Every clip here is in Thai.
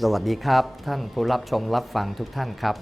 สวัสดีครับ ท่านผู้รับชมรับฟังทุกท่านครับ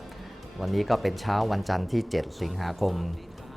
วันนี้ก็เป็นเช้าวันจันทร์ที่ 7 สิงหาคม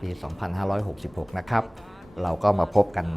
ปี 2566 นะครับ เราก็มาพบกัน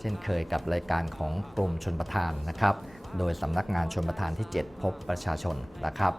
เช่นเคยกับรายการของกรมชนประทานนะครับ โดยสำนักงานชนประทานที่ 7 พบประชาชนนะครับ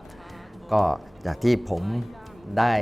ก็จากที่ผมได้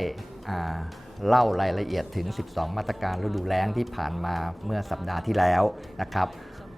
เล่ารายละเอียดถึง 12 มาตรการฤดูแล้งที่ผ่านมาเมื่อสัปดาห์ที่แล้วนะครับ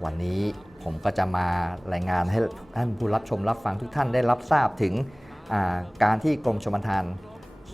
วันนี้ผมก็จะมารายงานให้ท่านผู้รับชมรับฟังทุกท่านได้รับทราบถึงการที่กรมชมทาน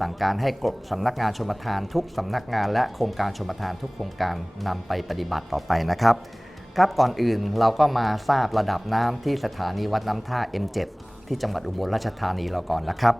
สั่งการให้กรมสำนักงานชมทานทุกสำนักงานและโครงการชมทานทุกโครงการนำไปปฏิบัติต่อไปนะครับ ครับก่อนอื่นเราก็มาทราบระดับน้ำที่สถานีวัดน้ำท่า M7 ที่จังหวัดอุบลราชธานีเราก่อนนะครับ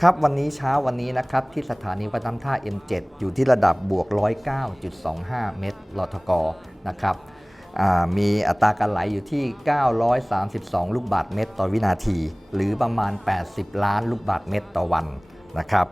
ครับวันนี้เช้าวันนี้นะครับที่สถานีวัดน้ำท่า M7 อยู่ที่ระดับบวก 109.25 เมตรลทกนะครับ มีอัตราการไหลอยู่ที่ 932 ลูกบาศก์เมตรต่อวินาที หรือประมาณ 80 ล้านลูกบาศก์เมตรต่อวันนะครับ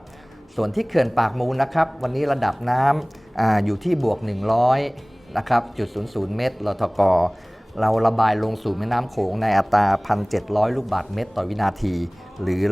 ส่วนที่เขื่อนปากมูลนะครับ วันนี้ระดับน้ำออยู่ที่บวก 100นะครับจุด00 เมตรลทกเราระบายลงสู่แม่น้ำโขงในอัตรา 1,700 ลูกบาศก์เมตรต่อวินาที หรือ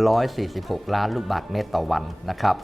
146 ล้านลูกบาศก์เมตรต่อวันนะครับ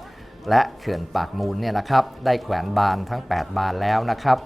และเขื่อนปากมูลเนี่ยนะครับ ได้แขวนบานทั้ง 8 บานแล้วนะครับ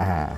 อ่า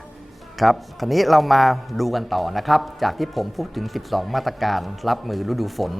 ครับคราวนี้เรามาดูกันต่อนะครับ จากที่ผมพูดถึง 12 มาตรการรับมือฤดูฝน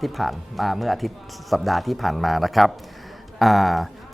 ที่ผ่านมาเมื่ออาทิตย์สัปดาห์ที่ผ่านมานะครับ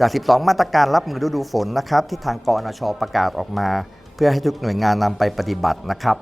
จาก 12 มาตรการรับมือฤดูฝนนะครับ ที่ทางกอนชประกาศออกมา เพื่อให้ทุกหน่วยงานนำไปปฏิบัตินะครับ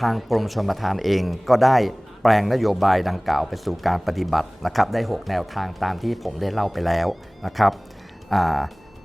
ทางกรมชลประทานเองก็ได้แปลงนโยบายดังกล่าวไปสู่การปฏิบัตินะครับ ได้ 6 แนวทางตามที่ผมได้เล่าไปแล้วนะครับ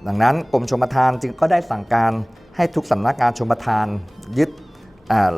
ดังนั้นกรมชลประทานจึงก็ได้สั่งการ ให้ทุกสำนักงานชลประทานยึด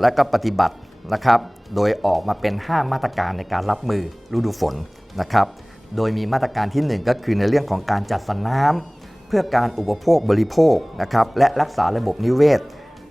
และก็ปฏิบัตินะครับ โดยออกมาเป็น 5 มาตรการในการรับมือฤดูฝนนะครับ โดยมีมาตรการทีหนึ่1 ก็คือในเรื่องของการจัดสรรน้ำเพื่อการอุปโภคบริโภคนะครับ และรักษาระบบนิเวศ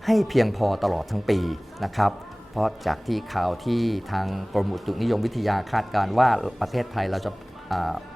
ให้เพียงพอตลอดทั้งปีนะครับ เพราะจากที่ข่าวที่ทางกรมอุตุนิยมวิทยาคาดการณ์ว่าประเทศไทยเราจะ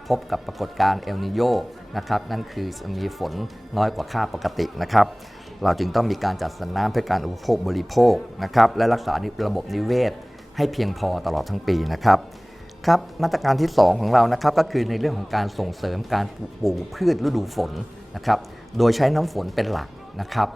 พบกับปรากฏการณ์เอลนิโยนะครับ นั่นคือมีฝนน้อยกว่าค่าปกตินะครับ เราจึงต้องมีการจัดสรรน้ำเพื่อการอุปโภคบริโภคนะครับและรักษาระบบนิเวศ ให้เพียงพอตลอดทั้งปีนะครับครับมาตรการที่ 2 ของเรานะครับก็คือในเรื่องของการส่งเสริมการปลูกพืชฤดูฝนนะครับโดยใช้น้ำฝนเป็นหลักนะครับ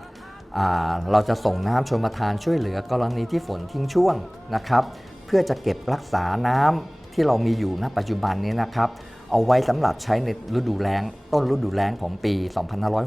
เราจะส่งน้ำชนประทานช่วยเหลือกรณีที่ฝนทิ้งช่วงนะครับเพื่อจะเก็บรักษาน้ำที่เรามีอยู่ณปัจจุบันนี้นะครับเอาไว้สำหรับใช้ในฤดูแล้งต้นฤดูแล้งของปี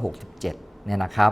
2567 เนี่ยนะครับ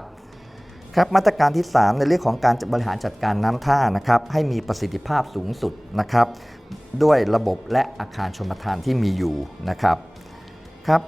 ครับมาตรการที่ 3 ในเรื่องของการบริหารจัดการน้ำท่านะครับให้มีประสิทธิภาพสูงสุดนะครับด้วยระบบและอาคารชมประทานที่มีอยู่นะครับครับ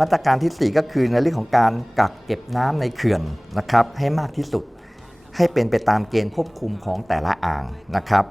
มาตรการทีสี่4 ก็คือในเรื่องของการกักเก็บน้ำในเขื่อนนะครับให้มากที่สุด ให้เป็นไปตามเกณฑ์ควบคุมของแต่ละอ่างนะครับ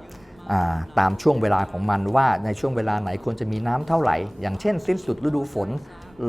าตามช่วงเวลาของมันว่าในช่วงเวลาไหนควรจะมีน้ำเท่าไหร่ อย่างเช่น สิ้นสุดฤดูฝน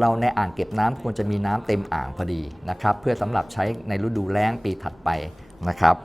เราในอ่างเก็บน้ำควรจะมีน้ำเต็มอ่างพอดีนะครับ เพื่อสำหรับใช้ในฤดูแล้งปีถัดไปนะครับ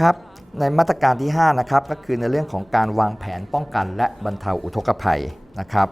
ครับในมาตรการที่ 5 นะครับ ก็คือในเรื่องของการวางแผนป้องกันและบรรเทาอุทกภัยนะครับ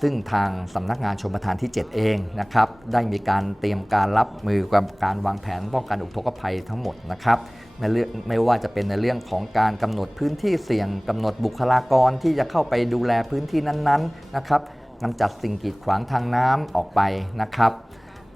ซึ่งทางสำนักงานชมประทานที่ 7 เองนะครับ ได้มีการเตรียมการรับมือกับการวางแผนป้องกันอุทกภัยทั้งหมดนะครับไม่ไม่ว่าจะเป็นในเรื่องของการกำหนดพื้นที่เสี่ยงกำหนดบุคลากรที่จะเข้าไปดูแลพื้นที่นั้นๆนะครับ กำจัดสิ่งกีดขวางทางน้ำออกไปนะครับ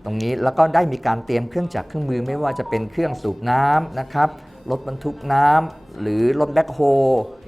ตรงนี้แล้วก็ได้มีการเตรียมเครื่องจักรเครื่องมือไม่ว่าจะเป็นเครื่องสูบน้ำนะครับรถบรรทุกน้ำหรือรถแบ็คโฮ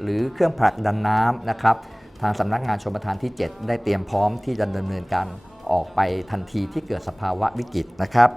หรือเครื่องผลักดันน้ำนะครับ ทางสำนักงานชมประทานที่ 7 ได้เตรียมพร้อมที่จะดำเนินการออกไปทันทีที่เกิดสภาวะวิกฤตนะครับ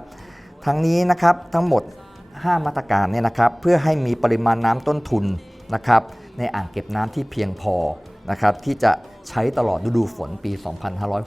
ทั้งนี้นะครับทั้งหมด 5 มาตรการเนี่ยนะครับ เพื่อให้มีปริมาณน้ำต้นทุนนะครับ ในอ่างเก็บน้ำที่เพียงพอนะครับที่จะ ใช้ตลอดฤดูฝนปี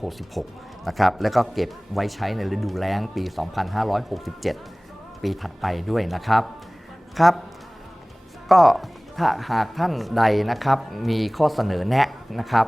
2566 นะครับ แล้วก็เก็บไว้ใช้ในฤดูแล้งปี 2567 ปีถัดไปด้วยนะครับ ครับ ก็ถ้าหากท่านใดนะครับมีข้อเสนอแนะนะครับ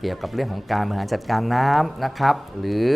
เกี่ยวกับเรื่องของการบริหารจัดการน้ำนะครับ หรือ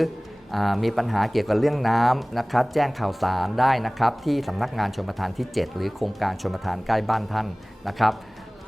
มีปัญหาเกี่ยวกับเรื่องน้ำนะครับ แจ้งข่าวสารได้นะครับ ที่สำนักงานชมประทานที่ 7 หรือโครงการชมประทานใกล้บ้านท่านนะครับ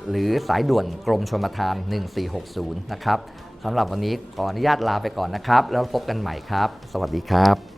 หรือสายด่วนกรมชมประทาน 1460 นะครับสำหรับวันนี้ขออนุญาตลาไปก่อนนะครับ แล้วพบกันใหม่ครับ สวัสดีครับ